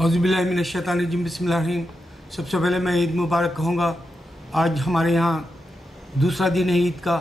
باللہ من الشیطان الرجیم، بسم اللہ الرحیم۔ سب سے پہلے میں عید مبارک کہوں گا۔ آج ہمارے یہاں دوسرا دن ہے عید کا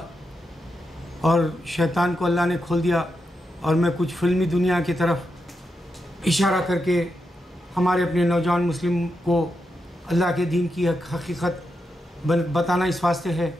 اور شیطان کو اللہ نے کھول دیا اور میں کچھ فلمی دنیا کی طرف اشارہ کر کے ہمارے اپنے نوجوان مسلم کو اللہ کے دین کی حقیقت بتانا اس واسطے ہے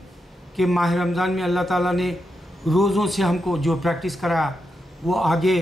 کہ ماہ رمضان میں اللہ تعالیٰ نے روزوں سے ہم کو جو پریکٹس کرایا، وہ آگے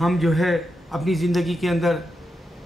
ہم جو ہے اپنی زندگی کے اندر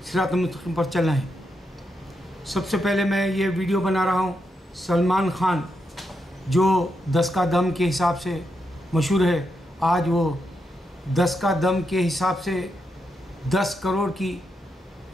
صراط مستقیم پر چل رہے ہیں۔ سب سے پہلے میں یہ ویڈیو بنا رہا ہوں سلمان خان، جو دس کا دم کے حساب سے مشہور ہے۔ آج وہ دس کا دم کے حساب سے دس کروڑ کی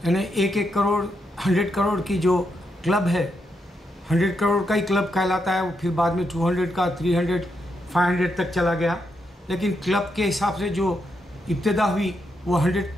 یعنی ایک ایک کروڑ، ہنڈریڈ کروڑ کی جو کلب ہے، ہنڈریڈ کروڑ کا ہی کلب کہلاتا ہے۔ وہ پھر بعد میں ٹو ہنڈریڈ کا، تھری ہنڈریڈ، فائیو ہنڈریڈ تک چلا گیا۔ لیکن کلب کے حساب سے جو ابتدا ہوئی، وہ ہنڈریڈ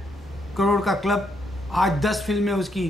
کروڑ کا کلب آج دس فلمیں اس کی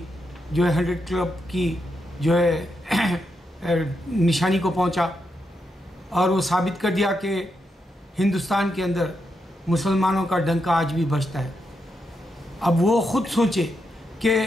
جو ہے ہنڈریڈ کلب کی جو ہے نشانی کو پہنچا اور وہ ثابت کر دیا کہ ہندوستان کے اندر مسلمانوں کا ڈنکا آج بھی بچتا ہے۔ اب وہ خود سوچے کہ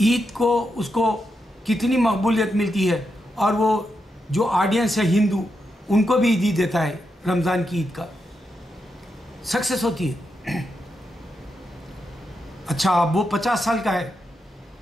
عید کو، اس کو کتنی مقبولیت ملتی ہے اور وہ جو آڈینس ہے ہندو، ان کو بھی عیدی دیتا ہے، رمضان کی عید کا۔ سکسیس ہوتی ہے۔ اچھا اب وہ پچاس سال کا ہے۔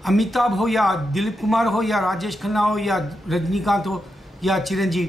امیتابھ ہو یا دلیپ کمار ہو یا راجیش کھنہ ہو یا رجنی کانت ہو یا چرنجیو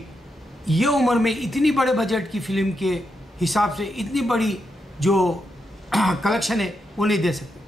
یہ عمر میں اتنی بڑے بجٹ کی فلم کے حساب سے اتنی بڑی جو کلیکشن ہے، وہ نہیں دے سکتے۔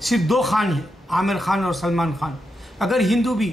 صرف دو خان ہیں، عامر خان اور سلمان خان۔ اگر ہندو بھی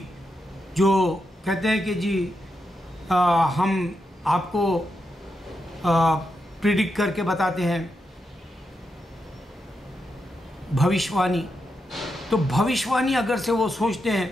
جو کہتے ہیں کہ جی ہم آپ کو پریڈکٹ کر کے بتاتے ہیں بھوشوانی۔ تو بھوشوانی اگر سے وہ سوچتے ہیں،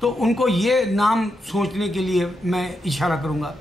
تو ان کو یہ نام سوچنے کے لیے میں اشارہ کروں گا۔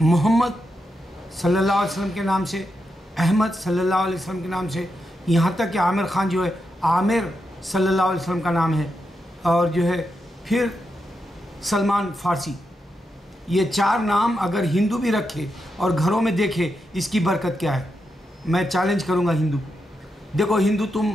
محمد صلی اللہ علیہ وسلم کے نام سے، احمد صلی اللہ علیہ وسلم کے نام سے، یہاں تک کہ عامر خان جو ہے، عامر صلی اللہ علیہ وسلم کا نام ہے۔ اور جو ہے، پھر سلمان فارسی۔ یہ چار نام اگر ہندو بھی رکھے اور گھروں میں دیکھے، اس کی برکت کیا ہے؟ میں چیلنج کروں گا ہندو کو۔ دیکھو، ہندو تم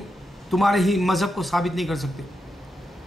تمہارے ہی مذہب کو ثابت نہیں کر سکتے۔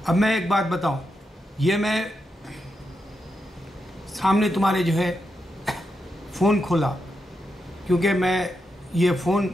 اب میں ایک بات بتاؤں۔ یہ میں سامنے تمہارے جو ہے فون کھولا، کیونکہ میں یہ فون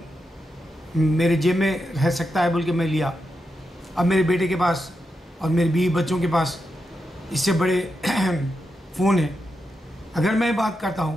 میرے جیب میں رہ سکتا ہے بول کے میں لیا۔ اب میرے بیٹے کے پاس اور میرے بیوی بچوں کے پاس اس سے بڑے فون ہیں۔ اگر میں بات کرتا ہوں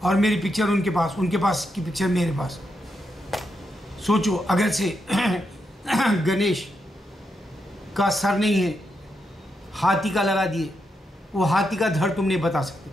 اور میری پکچر ان کے پاس، ان کے پاس کی پکچر میرے پاس۔ سوچو اگر سے گنیش کا سر نہیں ہے، ہاتھی کا لگا دیے۔ وہ ہاتھی کا دھڑ تم نہیں بتا سکتے۔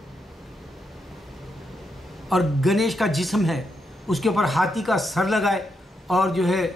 اور گنیش کا جسم ہے، اس کے اوپر ہاتھی کا سر لگائے اور جو ہے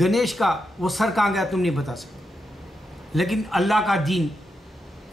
گنیش کا وہ سر کہاں گیا تم نہیں بتا سکتے۔ لیکن اللہ کا دین،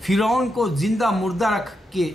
فرعون کو زندہ مردہ رکھ کے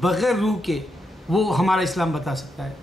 بغیر روح کے وہ ہمارا اسلام بتا سکتا ہے۔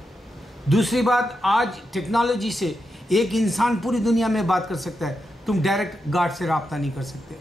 دوسری بات، آج ٹیکنالوجی سے ایک انسان پوری دنیا میں بات کر سکتا ہے، تم ڈائریکٹ گارڈ سے رابطہ نہیں کر سکتے۔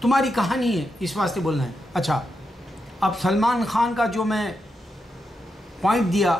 تمہاری کہانی ہے، اس واسطے بولنا ہے۔ اچھا اب سلمان خان کا جو میں پوائنٹ دیا،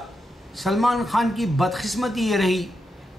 سلمان خان کی بدقسمتی یہ رہی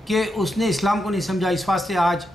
کہ اس نے اسلام کو نہیں سمجھا۔ اس واسطے آج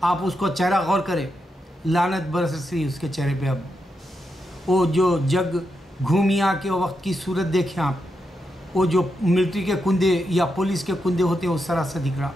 آپ اس کو چہرہ غور کریں۔ لانت برس رہی اس کے چہرے پہ اب۔ وہ جو جگ گھومیا کے وقت کی صورت دیکھیں آپ۔ وہ جو ملٹری کے کندے یا پولیس کے کندے ہوتے ہیں اس طرح سے دکھ رہا۔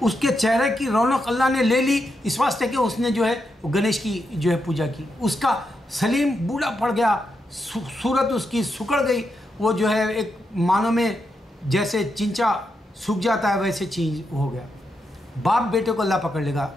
اس کے چہرے کی رونق اللہ نے لے لی۔ اس واسطے کہ اس نے جو ہے، وہ گنیش کی جو ہے پوجا کی۔ اس کا سلیم بوڑھا پڑ گیا صورت اس کی سکڑ گئی۔ وہ جو ہے، ایک معنوں میں جیسے چنچا سکھ جاتا ہے، ویسے چینج ہو گیا۔ باپ بیٹے کو اللہ پکڑ لے گا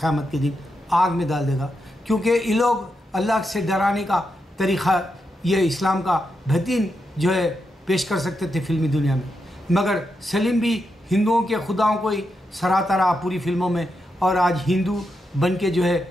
قیامت کے دن، آگ میں ڈال دے گا۔ کیونکہ یہ لوگ اللہ سے ڈرانے کا طریقہ، یہ اسلام کا بہترین جو ہے پیش کر سکتے تھے فلمی دنیا میں۔ مگر سلیم بھی ہندوؤں کے خداؤں کو ہی سراتا رہا پوری فلموں میں اور آج ہندو بن کے جو ہے،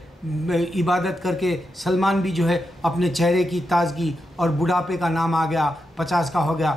عبادت کر کے سلمان بھی جو ہے اپنے چہرے کی تازگی اور بڑھاپے کا نام آ گیا، پچاس کا ہو گیا۔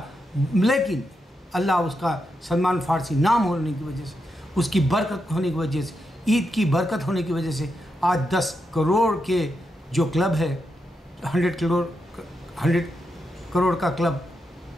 لیکن اللہ اس کا سلمان فارسی نام ہونے کی وجہ سے، اس کی برکت ہونے کی وجہ سے، عید کی برکت ہونے کی وجہ سے آج دس کروڑ کے جو کلب ہے، ہنڈریڈ کروڑ ہنڈریڈ کروڑ کا کلب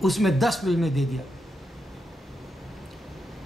اس میں دس فلمیں دے دیا۔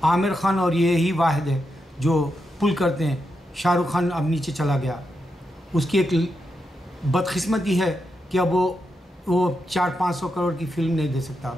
عامر خان اور یہی واحد ہے جو پل کرتے ہیں۔ شاہ رخ خان اب نیچے چلا گیا۔ اس کی ایک بدقسمتی ہے کہ اب وہ وہ چار پانچ سو کروڑ کی فلم نہیں دے سکتا۔ اب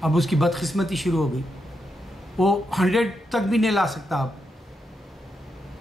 اب اس کی بدقسمتی شروع ہو گئی۔ وہ ہنڈریڈ تک بھی نہیں لا سکتا۔ اب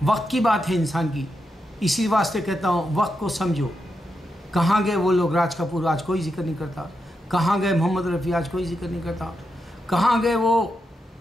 وقت کی بات ہے انسان کی۔ اسی واسطے کہتا ہوں، وقت کو سمجھو۔ کہاں گئے وہ لوگ؟ راج کپور، آج کوئی ذکر نہیں کرتا۔ کہاں گئے محمد رفیع؟ آج کوئی ذکر نہیں کرتا۔ کہاں گئے وہ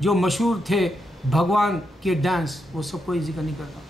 جو مشہور تھے بھگوان کے ڈانس؟ وہ سب کوئی ذکر نہیں کرتا۔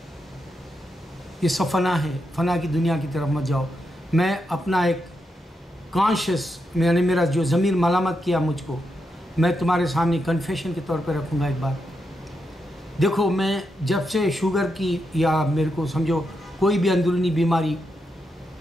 یہ سب فنا ہے۔ فنا کی دنیا کی طرف مت جاؤ۔ میں اپنا ایک کانشیس میں نے میرا جو ضمیر ملامت کیا مجھ کو، میں تمہارے سامنے کنفیشن کے طور پہ رکھوں گا ایک بات دیکھو، میں جب سے شوگر کی، یا میرے کو سمجھو، کوئی بھی اندرونی بیماری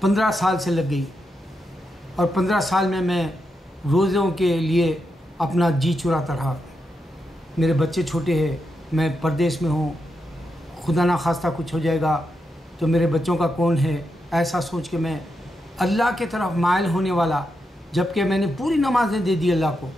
پندرہ سال سے لگ گئی۔ اور پندرہ سال میں میں روزوں کے لیے اپنا جی چراتا رہا۔ میرے بچے چھوٹے ہیں، میں پردیس میں ہوں۔ خدا نخواستہ کچھ ہو جائے گا۔ تو میرے بچوں کا کون ہے، ایسا سوچ کے میں اللہ کے طرف مائل ہونے والا جبکہ میں نے پوری نمازیں دے دی اللہ کو،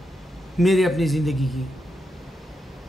میرے اپنی زندگی کی۔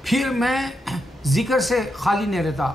پھر میں ذکر سے خالی نہیں رہتا۔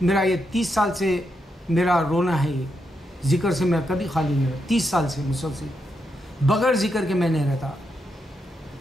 میرا یہ تیس سال سے میرا رونا ہے۔ یہ ذکر سے میں کبھی خالی نہیں رہتا۔ تیس سال سے، مسلسل۔ بغیر ذکر کے میں نہیں رہتا۔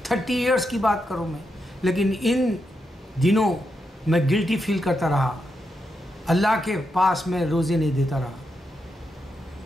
تھرٹی ایئرس کی بات کروں میں، لیکن ان دنوں میں گلٹی فیل کرتا رہا۔ اللہ کے پاس میں روزے نہیں دیتا رہا۔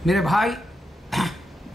میرے بھائی،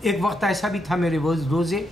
ایک وقت ایسا بھی تھا میرے روزے۔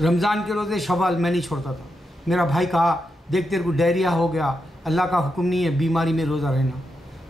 رمضان کے روزے شوال میں نہیں چھوڑتا تھا۔ میرا بھائی کہا، دیکھ تیرے کو ڈائریا ہو گیا۔ اللہ کا حکم نہیں ہے بیماری میں روزہ رہنا،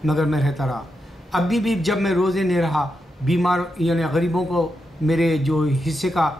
مگر میں رہتا رہا۔ ابھی بھی جب میں روزے نہیں رہا، بیمار یعنی غریبوں کو میرے جو حصے کا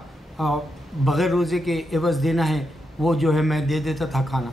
بغیر روزے کے عوض دینا ہے، وہ جو ہے میں دے دیتا تھا کھانا۔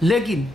لیکن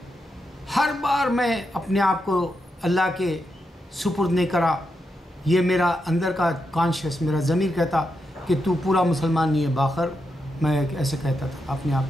ہر بار میں اپنے آپ کو اللہ کے سپرد نہیں کرا۔ یہ میرا اندر کا کانشیس میرا ضمیر کہتا کہ تو پورا مسلمان نہیں ہے، باخر میں ایسے کہتا تھا اپنے آپ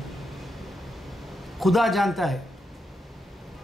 خدا جانتا ہے،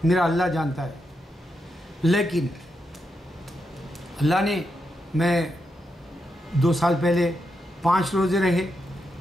میرا اللہ جانتا ہے۔ لیکن اللہ نے میں دو سال پہلے پانچ روزے رہے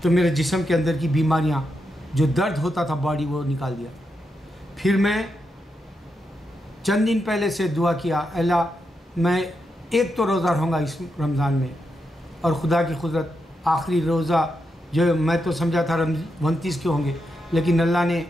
تو میرے جسم کے اندر کی بیماریاں، جو درد ہوتا تھا باڈی، وہ نکال دیا۔ پھر میں چند دن پہلے سے دعا کیا، اللہ میں ایک تو روزہ رہوں گا اس رمضان میں، اور خدا کی قدرت آخری روزہ جو میں تو سمجھا تھا ونتیس کے ہوں گے، لیکن اللہ نے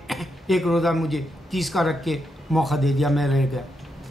ایک روزہ مجھے تیس کا رکھ کے موقع دے دیا، میں رہ گیا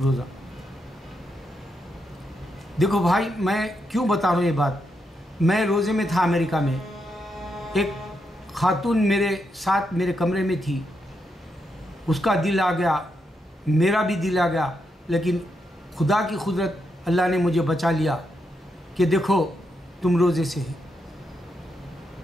روزہ۔ دیکھو بھائی، میں کیوں بتا رہا ہوں یہ بات؟ میں روزے میں تھا امریکہ میں۔ ایک خاتون میرے ساتھ میرے کمرے میں تھی۔ اس کا دل آ گیا، میرا بھی دل آ گیا، لیکن خدا کی قدرت اللہ نے مجھے بچا لیا کہ دیکھو تم روزے سے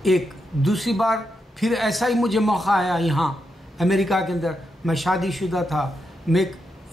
ایک دوسری بار پھر ایسا ہی مجھے موقع آیا یہاں امریکہ کے اندر۔ میں شادی شدہ تھا۔ میں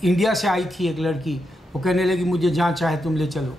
انڈیا سے آئی تھی ایک لڑکی۔ وہ کہنے لگی، مجھے جہاں چاہے تم لے چلو.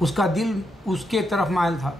اس کا دل اس کے طرف مائل تھا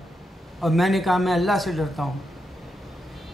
اور میں نے کہا، میں اللہ سے ڈرتا ہوں۔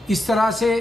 اس طرح سے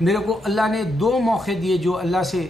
میرے کو اللہ نے دو موقع دیے جو اللہ سے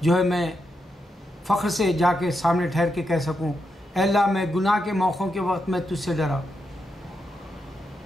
جو ہے میں فخر سے جا کے سامنے ٹھہر کے کہہ سکوں۔ اے اللہ، میں گناہ کے موقعوں کے وقت میں تجھ سے ڈرا۔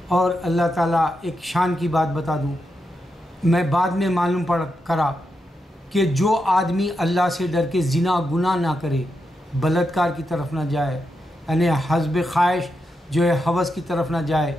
اور اللہ تعالیٰ ایک شان کی بات بتا دوں۔ میں بعد میں معلوم پڑ کرا کہ جو آدمی اللہ سے ڈر کے زنا گناہ نہ کرے بلتکار کی طرف نہ جائے یعنی حزب خواہش جو ہے، حوث کی طرف نہ جائے،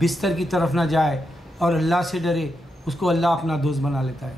بستر کی طرف نہ جائے اور اللہ سے ڈرے، اس کو اللہ اپنا دوست بنا لیتا ہے۔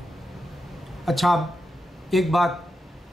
اچھا اب ایک بات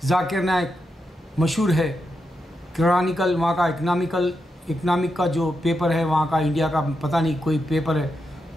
ذاکر نائک مشہور ہے، کرانیکل، وہاں کا اکنامیکل اکنامک کا جو پیپر ہے، وہاں کا انڈیا کا پتہ نہیں، کوئی پیپر ہے،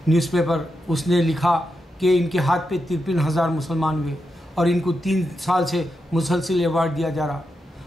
نیوز پیپر، اس نے لکھا کہ ان کے ہاتھ پہ ترپن ہزار مسلمان ہوئے۔ اور ان کو تین سال سے مسلسل ایوارڈ دیا جا رہا۔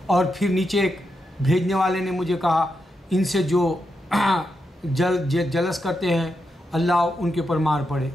اور پھر نیچے ایک بھیجنے والے نے مجھے کہا، ان سے جو جل جلس کرتے ہیں، اللہ ان کے اوپر مار پڑے۔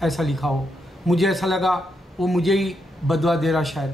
ایسا لکھا ہو۔ مجھے ایسا لگا، وہ مجھے ہی بدوا دے رہا شاید۔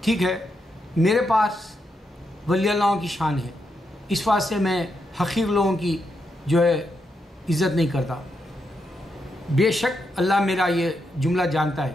ٹھیک ہے، میرے پاس ولی اللہ کی شان ہے۔ اس واسطے میں حقیر لوگوں کی جو ہے عزت نہیں کرتا۔ بے شک اللہ میرا یہ جملہ جانتا ہے۔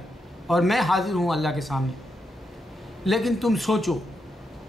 اور میں حاضر ہوں اللہ کے سامنے۔ لیکن تم سوچو،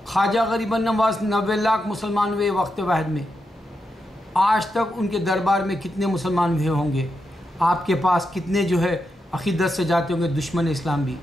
خواجہ غریب النواز نوے لاکھ مسلمان ہوئے وقت واحد میں۔ آج تک ان کے دربار میں کتنے مسلمان ہوئے ہوں گے؟ آپ کے پاس کتنے جو ہے عقیدت سے جاتے ہوں گے؟ دشمن اسلام بھی۔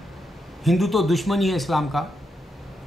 ہندو تو دشمن ہی ہے اسلام کا۔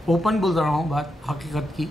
اوپن بول رہا ہوں بات حقیقت کی،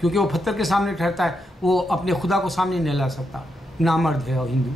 کیونکہ وہ پتھر کے سامنے ٹھہرتا ہے، وہ اپنے خدا کو سامنے نہیں لا سکتا۔ نامرد ہے وہ ہندو۔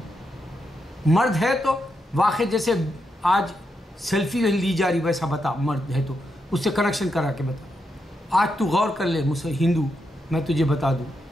مرد ہے تو واقع جیسے آج سیلفی لی جا رہی ویسا بتا، مرد ہے تو۔ اس سے کنیکشن کرا کے بتا۔ آج تو غور کر لے، مجھ ہندو، میں تجھے بتا دوں۔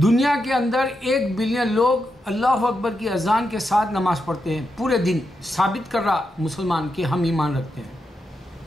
دنیا کے اندر ایک بلین لوگ اللہ اکبر کی اذان کے ساتھ نماز پڑھتے ہیں۔ پورے دن ثابت کر رہا مسلمان کہ ہم ایمان رکھتے ہیں۔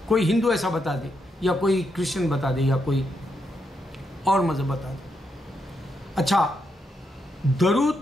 کوئی ہندو ایسا بتا دے، یا کوئی کرسچن بتا دے، یا کوئی اور مذہب بتا دے۔ اچھا درود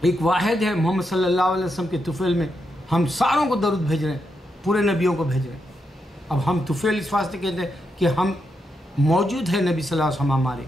ایک واحد ہے، محمد صلی اللہ علیہ وسلم کے طفیل میں۔ ہم ساروں کو درود بھیج رہے ہیں، پورے نبیوں کو بھیج رہے ہیں۔ اب ہم طفیل اس واسطے کہتے ہیں کہ ہم موجود ہیں نبی صلی اللہ علیہ وسلم ہمارے۔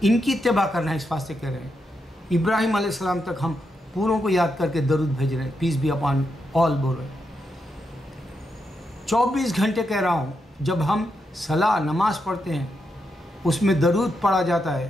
ان کی اتباع کرنا ہے اس واسطے کہہ رہے ہیں۔ ابراہیم علیہ السلام تک ہم پوروں کو یاد کر کے درود بھیج رہے ہیں۔ پیس بھی اپان آل بول رہے ہیں۔ چوبیس گھنٹے کہہ رہا ہوں، جب ہم صلاح نماز پڑھتے ہیں، اس میں درود پڑھا جاتا ہے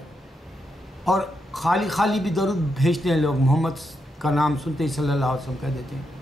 اور خالی خالی بھی درود بھیجتے ہیں لوگ۔ محمد کا نام سنتے ہی صلی اللہ علیہ وسلم کہہ دیتے ہیں۔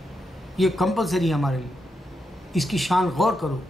یہ کمپلسری ہے ہمارے لیے۔ اس کی شان غور کرو۔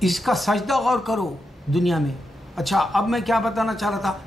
اس کا سجدہ غور کرو دنیا میں۔ اچھا اب میں کیا بتانا چاہ رہا تھا؟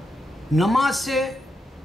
نماز سے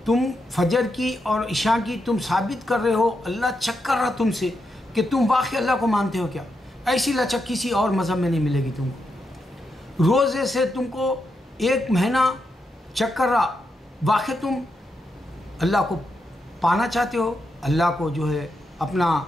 تم فجر کی اور عشاء کی تم ثابت کر رہے ہو، اللہ چک کر رہا تم سے کہ تم واقعی اللہ کو مانتے ہو کیا؟ ایسی لچک کسی اور مذہب میں نہیں ملے گی تم کو۔ روزے سے تم کو ایک مہینہ چک کر رہا۔ واقع تم اللہ کو پانا چاہتے ہو؟ اللہ کو جو ہے اپنا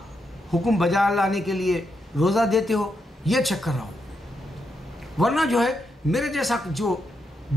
حکم بجا لانے کے لیے روزہ دیتے ہو، یہ چیک کر رہا ہو ورنہ جو ہے، میرے جیسا جو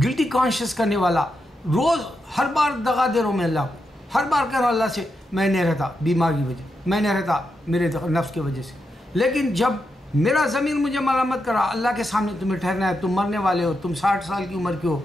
گلٹی کانشیس کرنے والا روز ہر بار دغا دے رہا ہوں میں اللہ کو۔ ہر بار کہہ رہا ہوں اللہ سے، میں نہیں رہتا، بیمار کی وجہ، میں نہیں رہتا میرے نفس کی وجہ سے۔ لیکن جب میرا زمین مجھے ملامت کرا اللہ کے سامنے تمہیں ٹھہرنا ہے، تم مرنے والے ہو، تم ساٹھ سال کی عمر کے ہو،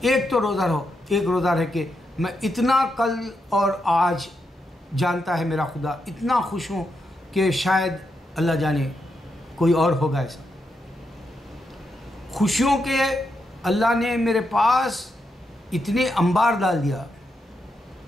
ایک تو روزہ رہو، ایک روزہ رہ کے میں اتنا کل اور آج جانتا ہے میرا خدا، اتنا خوش ہوں۔ کہ شاید اللہ جانے کوئی اور ہوگا ایسا۔ خوشیوں کے اللہ نے میرے پاس اتنے انبار ڈال دیا،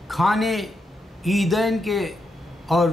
کھانے عیدین کے اور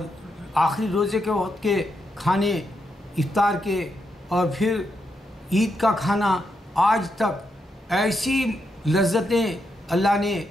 آخری روزے کے وقت کے کھانے افطار کے اور پھر عید کا کھانا، آج تک ایسی لذتیں اللہ نے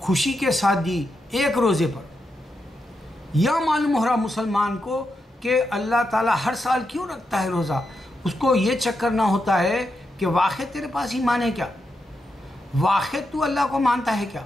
خوشی کے ساتھ دی ایک روزے پر۔ یا معلوم ہو رہا مسلمان کو کہ اللہ تعالیٰ ہر سال کیوں رکھتا ہے روزہ؟ اس کو یہ چیک کرنا ہوتا ہے کہ واقع تیرے پاس ایمان ہے کیا؟ واقع تو اللہ کو مانتا ہے کیا؟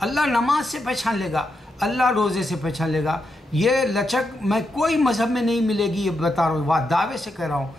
اللہ نماز سے پہچان لے گا، اللہ روزے سے پہچان لے گا۔ یہ لچک میں کوئی مذہب میں نہیں ملے گی، یہ بتا رہا ہوں دعوے سے کہہ رہا ہوں۔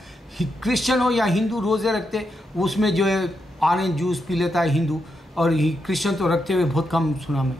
کرسچن ہو یا ہندو روزے رکھتے، اس میں جو ہے آرنج جوس پی لیتا ہے ہندو۔ اور یہ کرسچن تو رکھتے ہوئے بہت کم سنا میں۔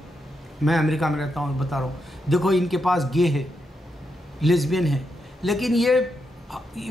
میں امریکہ میں رہتا ہوں بتا رہا ہوں۔ دیکھو ان کے پاس گے ہے۔ لیزبین ہے لیکن یہ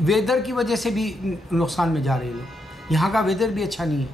ویدر کی وجہ سے بھی نقصان میں جا رہے لوگ۔ یہاں کا ویدر بھی اچھا نہیں ہے۔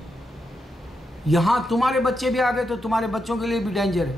یہاں تمہارے بچے بھی آ گئے تو تمہارے بچوں کے لیے بھی ڈینجر ہے۔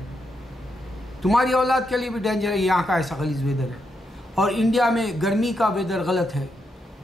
تمہاری اولاد کے لیے بھی ڈینجر ہے۔ یہاں کا ایسا خلیز ویدر ہے۔ اور انڈیا میں گرمی کا ویدر غلط ہے۔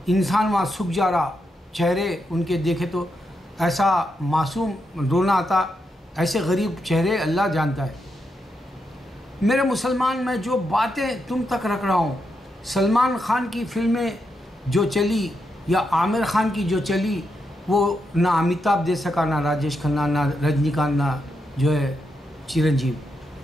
انسان وہاں سکھ جا رہا، چہرے ان کے دیکھے تو ایسا معصوم رونا آتا، ایسے غریب چہرے اللہ جانتا ہے۔ میرے مسلمان، میں جو باتیں تم تک رکھ رہا ہوں، سلمان خان کی فلمیں جو چلی یا عامر خان کی جو چلی، وہ نہ امیتابھ دے سکا نہ راجیش کھنہ، نہ رجنی کانت نہ جو ہے چرنجیو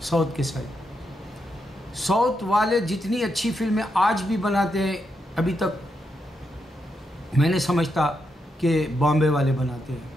ساؤتھ کے سائڈ ساؤتھ والے جتنی اچھی فلمیں آج بھی بناتے ہیں، ابھی تک میں نے سمجھتا کہ بامبے والے بناتے ہیں۔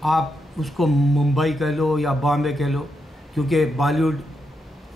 آپ اس کو ممبئی کہہ لو یا بامبے کہہ لو کیونکہ بالی ووڈ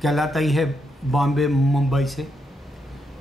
کہلاتا ہی ہے بامبے، ممبئی سے۔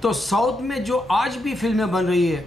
تو ساؤتھ میں جو آج بھی فلمیں بن رہی ہے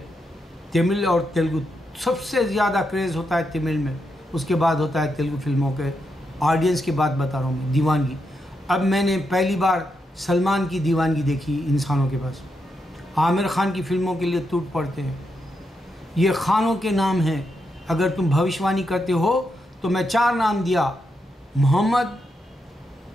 تمل اور تیلگو، سب سے زیادہ کریز ہوتا ہے تمل میں۔ اس کے بعد ہوتا ہے تیلگو فلموں کے۔ آڈینس کی بات بتا رہا ہوں میں، دیوانگی۔ اب میں نے پہلی بار سلمان کی دیوانگی دیکھی انسانوں کے پاس۔ عامر خان کی فلموں کے لیے ٹوٹ پڑتے ہیں۔ یہ خانوں کے نام ہیں۔ اگر تم بھوشوانی کرتے ہو تو میں چار نام دیا۔ محمد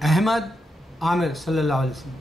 احمد عامر صلی اللہ علیہ وسلم۔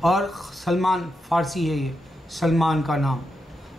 اور سلمان فارسی ہے یہ، سلمان کا نام۔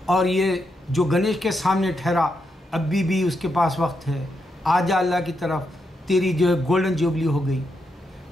اور یہ جو گنیش کے سامنے ٹھہرا ابھی بھی اس کے پاس وقت ہے۔ آجا اللہ کی طرف، تیری جو ہے گولڈن جوبلی ہو گئی۔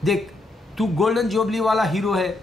دیکھ، تو گولڈن جوبلی والا ہیرو ہے،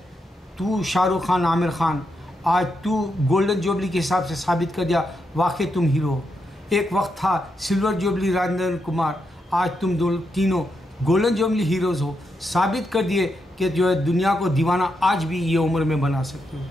تو شاہ رخ خان، عامر خان۔ آج تو گولڈن جوبلی کے حساب سے ثابت کر دیا واقع تم ہیرو ہو۔ ایک وقت تھا سلور جوبلی راجندر کمار۔ آج تم دو تینوں گولڈن جوبلی ہیروز ہو، ثابت کر دیے کہ جو ہے دنیا کو دیوانہ آج بھی یہ عمر میں بنا سکتے ہو۔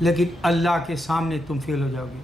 لیکن اللہ کے سامنے تم فیل ہو جاؤ گے۔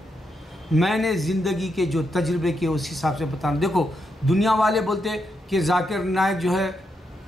میں نے زندگی کے جو تجربے کیے، اس حساب سے بتانا دیکھو، دنیا والے بولتے کہ ذاکر نائک جو ہے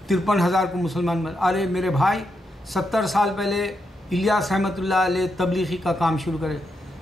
ترپن ہزار کو مسلمان بن۔ ارے میرے بھائی، ستر سال پہلے الیاس احمد اللہ علیہ تبلیغی کا کام شروع کرے۔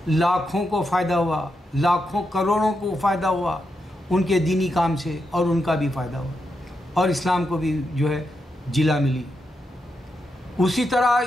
لاکھوں کو فائدہ ہوا، لاکھوں کروڑوں کو فائدہ ہوا ان کے دینی کام سے اور ان کا بھی فائدہ ہوا۔ اور اسلام کو بھی جو ہے جلا ملی۔ اسی طرح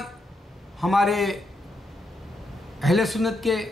ہمارے اہل سنت کے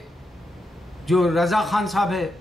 جو رضا خان صاحب ہے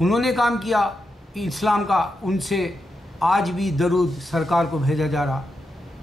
انہوں نے کام کیا اسلام کا، ان سے آج بھی درود سرکار کو بھیجا جا رہا۔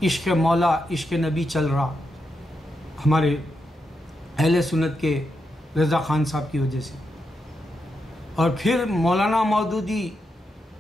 عشق مولا، عشق نبی چل رہا۔ ہمارے اہل سنت کے رضا خان صاحب کی وجہ سے۔ اور پھر مولانا مودودی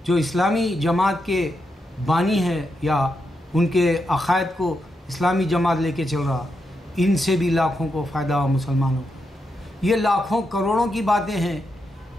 جو اسلامی جماعت کے بانی ہے یا ان کے عقائد کو اسلامی جماعت لے کے چل رہا، ان سے بھی لاکھوں کو فائدہ ہوا مسلمانوں کو۔ یہ لاکھوں کروڑوں کی باتیں ہیں۔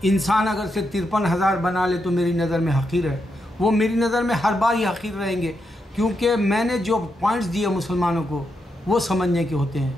انسان اگر سے ترپن ہزار بنا لے تو میری نظر میں حقیر ہے۔ وہ میری نظر میں ہر بار ہی حقیر رہیں گے۔ کیونکہ میں نے جو پوائنٹس دیے مسلمانوں کو، وہ سمجھنے کے ہوتے ہیں۔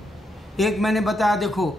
ایک میں نے بتایا، دیکھو،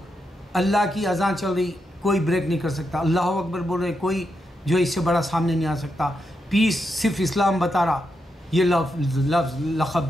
اللہ کی اذان چل رہی، کوئی بریک نہیں کر سکتا۔ اللہ اکبر بول رہے، کوئی جو اس سے بڑا سامنے نہیں آ سکتا۔ پیس صرف اسلام بتا رہا، یہ لفظ لفظ، لقب،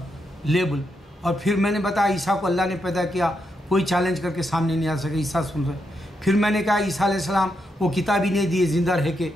لیبل۔ اور پھر میں نے بتایا، عیسیٰ کو اللہ نے پیدا کیا، کوئی چیلنج کر کے سامنے نہیں آ سکے، عیسیٰ سن رہے۔ پھر میں نے کہا، عیسیٰ علیہ السلام وہ کتاب ہی نہیں دیے، زندہ رہ کے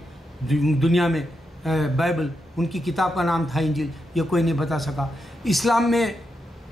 دنیا میں بائبل، ان کی کتاب کا نام تھا انجل یہ کوئی نہیں بتا سکا۔ اسلام میں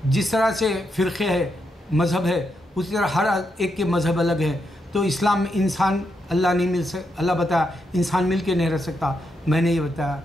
جس طرح سے فرقے ہے، مذہب ہے، اسی طرح ہر ایک کے مذہب الگ ہے۔ تو اسلام میں انسان اللہ نہیں مل سک، اللہ بتایا انسان مل کے نہیں رہ سکتا۔ میں نے یہ بتایا۔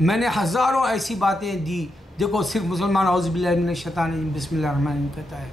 میں نے ہزاروں ایسی باتیں دی۔ دیکھو، صرف مسلمان باللہ من الشیطان بسم اللہ الرحمن الرحیم کہتا ہے۔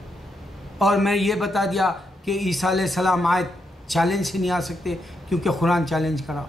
اور میں یہ بتا دیا کہ عیسیٰ علیہ السلام آئے چیلنج سے نہیں آ سکتے کیونکہ قرآن چیلنج کرا۔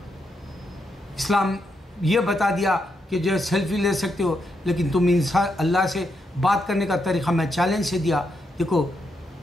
اسلام یہ بتا دیا کہ جو ہے سیلفی لے سکتے ہو، لیکن تم انسان، اللہ سے بات کرنے کا طریقہ میں چیلنج سے دیا۔ دیکھو،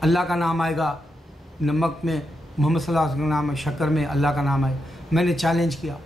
اللہ کا نام آئے گا نمک میں محمد صلی اللہ علیہ وسلم کا نام ہے، شکر میں اللہ کا نام آئے میں نے چیلنج کیا۔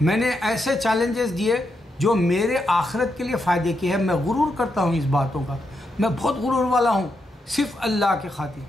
میں نے ایسے چیلنجز دیے جو میرے آخرت کے لیے فائدے کے ہیں۔ میں غرور کرتا ہوں اس باتوں کا۔ میں بہت غرور والا ہوں، صرف اللہ کے خاطر۔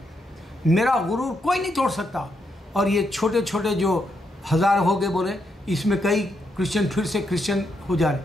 میرا غرور کوئی نہیں توڑ سکتا۔ اور یہ چھوٹے چھوٹے جو ہزار ہو گئے بولے، اس میں کئی کرسچن پھر سے کرسچن ہو جا رہے۔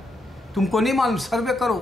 تم کو نہیں معلوم، سروے کرو۔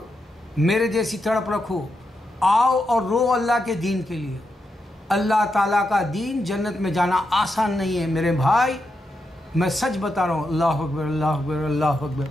میرے جیسی تڑپ رکھو۔ آؤ اور رو اللہ کے دین کے لیے۔ اللہ تعالیٰ کا دین جنت میں جانا آسان نہیں ہے میرے بھائی، میں سچ بتا رہا ہوں، اللہ اکبر اللہ اکبر اللہ اکبر۔